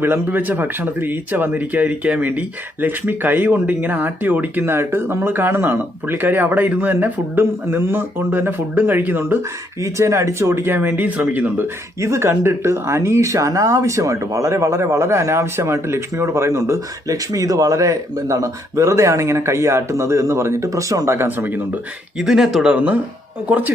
വിളമ്പി വെച്ച ഭക്ഷണത്തിൽ ഈച്ച വന്നിരിക്കാതിരിക്കാൻ വേണ്ടി ലക്ഷ്മി കൈ കൊണ്ട് ഇങ്ങനെ ആട്ടി ഓടിക്കുന്നതായിട്ട് നമ്മൾ കാണുന്നതാണ്. പുള്ളിക്കാരി അവിടെ ഇരുന്ന് തന്നെ ഫുഡും നിന്ന് കൊണ്ട് തന്നെ ഫുഡും കഴിക്കുന്നുണ്ട്. ഈച്ചേനെ അടിച്ച് ഓടിക്കാൻ വേണ്ടിയും ശ്രമിക്കുന്നുണ്ട്. ഇത് കണ്ടിട്ട് അനീഷ് അനാവശ്യമായിട്ട് വളരെ വളരെ വളരെ അനാവശ്യമായിട്ട് ലക്ഷ്മിയോട് പറയുന്നുണ്ട്. ലക്ഷ്മി ഇത് വളരെ എന്താണ് വെറുതെയാണ് ഇങ്ങനെ കൈ ആട്ടുന്നത് എന്ന് പറഞ്ഞിട്ട് പ്രശ്നം ഉണ്ടാക്കാൻ ശ്രമിക്കുന്നുണ്ട്. ഇതിനെ തുടർന്ന് കുറച്ച്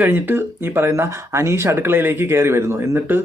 കഴിഞ്ഞിട്ട് ഈ പറയുന്ന അനീഷ് അടുക്കളയിലേക്ക് കയറി വരുന്നു. എന്നിട്ട്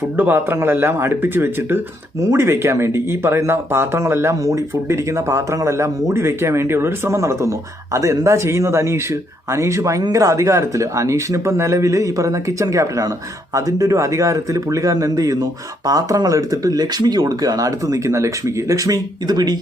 ഫുഡ് പാത്രങ്ങളെല്ലാം അടുപ്പിച്ച് വെച്ചിട്ട് മൂടി വെക്കാൻ വേണ്ടി ഈ പറയുന്ന പാത്രങ്ങളെല്ലാം മൂടി ഫുഡ് ഇരിക്കുന്ന പാത്രങ്ങളെല്ലാം മൂടി വെക്കാൻ വേണ്ടിയുള്ളൊരു ശ്രമം നടത്തുന്നു. അത് എന്താ ചെയ്യുന്നത് അനീഷ്? അനീഷ് ഭയങ്കര അധികാരത്തിൽ അനീഷിനിപ്പം നിലവിൽ ഈ പറയുന്ന കിച്ചൺ ക്യാപ്റ്റനാണ് അതിന്റെ ഒരു അധികാരത്തിൽ പുള്ളിക്കാരൻ എന്ത് ചെയ്യുന്നു? പാത്രങ്ങൾ എടുത്തിട്ട് ലക്ഷ്മിക്ക് കൊടുക്കുകയാണ്. അടുത്ത് നിൽക്കുന്ന ലക്ഷ്മിക്ക് ലക്ഷ്മി ഇത് പിടി.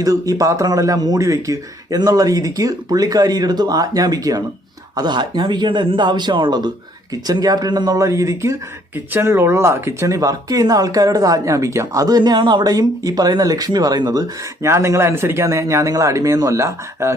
ഇത് ഈ പാത്രങ്ങളെല്ലാം മൂടി വെക്ക് എന്നുള്ള രീതിക്ക് പുള്ളിക്കാരിയുടെ അടുത്ത് ആജ്ഞാപിക്കുകയാണ്. അത് ആജ്ഞാപിക്കേണ്ട എന്താവശ്യമാണുള്ളത്? കിച്ചൺ ക്യാപ്റ്റൻ എന്നുള്ള രീതിക്ക് കിച്ചണിലുള്ള കിച്ചണിൽ വർക്ക് ചെയ്യുന്ന ആൾക്കാരോട് ആജ്ഞാപിക്കാം. അത് തന്നെയാണ് അവിടെയും ഈ പറയുന്ന ലക്ഷ്മി പറയുന്നത്. ഞാൻ നിങ്ങളെ അനുസരിക്കാൻ ഞാൻ നിങ്ങളെ അടിമയൊന്നുമല്ല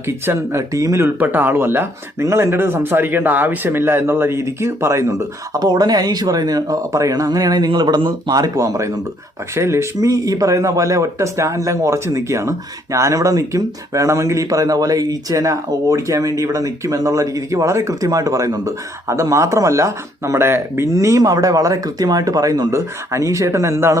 കിച്ചൺ ടീമിൽ ഉൾപ്പെട്ട ആളുമല്ല. നിങ്ങൾ എന്റെ അടുത്ത് സംസാരിക്കേണ്ട ആവശ്യമില്ല എന്നുള്ള രീതിക്ക് പറയുന്നുണ്ട്. അപ്പോൾ ഉടനെ അനീഷ് പറയുന്ന പറയുകയാണ് അങ്ങനെയാണെങ്കിൽ നിങ്ങൾ ഇവിടെ നിന്ന് മാറിപ്പോകാൻ പറയുന്നുണ്ട്. പക്ഷേ ലക്ഷ്മി ഈ പറയുന്ന പോലെ ഒറ്റ സ്റ്റാൻഡിലങ്ങ് ഉറച്ച് നിൽക്കുകയാണ്. ഞാനിവിടെ നിൽക്കും വേണമെങ്കിൽ ഈ പറയുന്ന പോലെ ഈച്ചേന ഓടിക്കാൻ വേണ്ടി ഇവിടെ നിൽക്കും എന്നുള്ള രീതിക്ക് വളരെ കൃത്യമായിട്ട് പറയുന്നുണ്ട്. അത് മാത്രമല്ല നമ്മുടെ ബിന്നിയും അവിടെ വളരെ കൃത്യമായിട്ട് പറയുന്നുണ്ട്. അനീഷേട്ടൻ എന്താണ്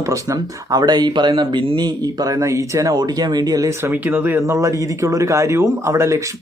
പ്രശ്നം? അവിടെ ഈ പറയുന്ന ബിന്നി ഈ പറയുന്ന ഈച്ചേന ഓടിക്കാൻ വേണ്ടിയല്ലേ ശ്രമിക്കുന്നത് എന്നുള്ള രീതിക്കുള്ള ഒരു കാര്യവും അവിടെ ലക്ഷ്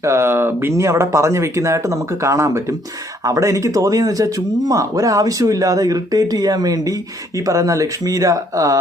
ബിന്നി അവിടെ പറഞ്ഞു വെക്കുന്നതായിട്ട് നമുക്ക് കാണാൻ പറ്റും. അവിടെ എനിക്ക് തോന്നിയെന്ന് വെച്ചാൽ ചുമ്മാ ഒരാവശ്യമില്ലാതെ ഇറിറ്റേറ്റ് ചെയ്യാൻ വേണ്ടി ഈ പറയുന്ന ലക്ഷ്മീര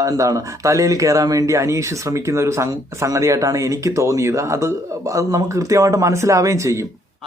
എന്താണ് തലയിൽ കയറാൻ വേണ്ടി അനീഷ് ശ്രമിക്കുന്ന ഒരു സംഗതിയായിട്ടാണ് എനിക്ക് തോന്നിയത്. അത് അത് നമുക്ക് കൃത്യമായിട്ട് മനസ്സിലാവുകയും ചെയ്യും.